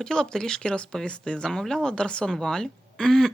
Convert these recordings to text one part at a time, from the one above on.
хотіла б трішки розповісти. Замовляла Дарсонваль.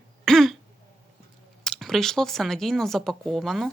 Прийшло все надійно запаковано.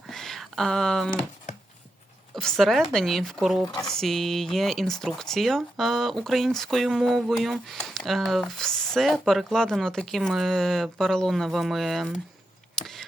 Ем, Всередині в коробці є інструкція е, українською мовою. Е, Все перекладено такими поролоновими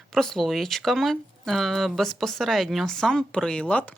прослоєчками. Е, Безпосередньо сам прилад.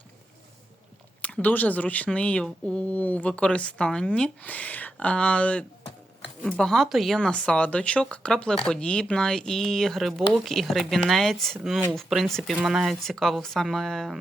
Дуже зручний у використанні. Багато є насадочок, краплеподібна, і грибок, і грибінець. Ну, в принципі, мене цікавив саме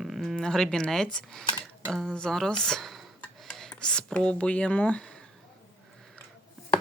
грибінець. Зараз спробуємо.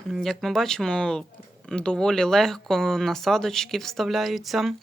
Як ми бачимо, доволі легко насадочки вставляються.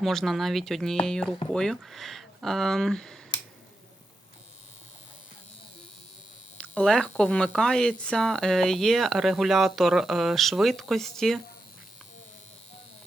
Можна навіть однією рукою. Легко вмикається, е, є регулятор е, швидкості.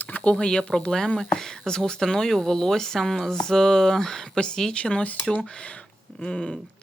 В кого є проблеми з густиною волоссям, з посіченістю.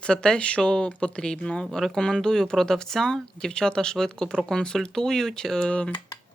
Це те, що потрібно. Рекомендую продавця. Дівчата швидко проконсультують, е,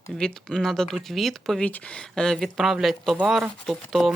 від, нададуть відповідь, відправлять товар. Тобто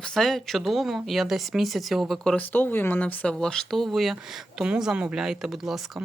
все чудово. Я десь місяць його використовую, мене все влаштовує. Тому замовляйте, будь ласка.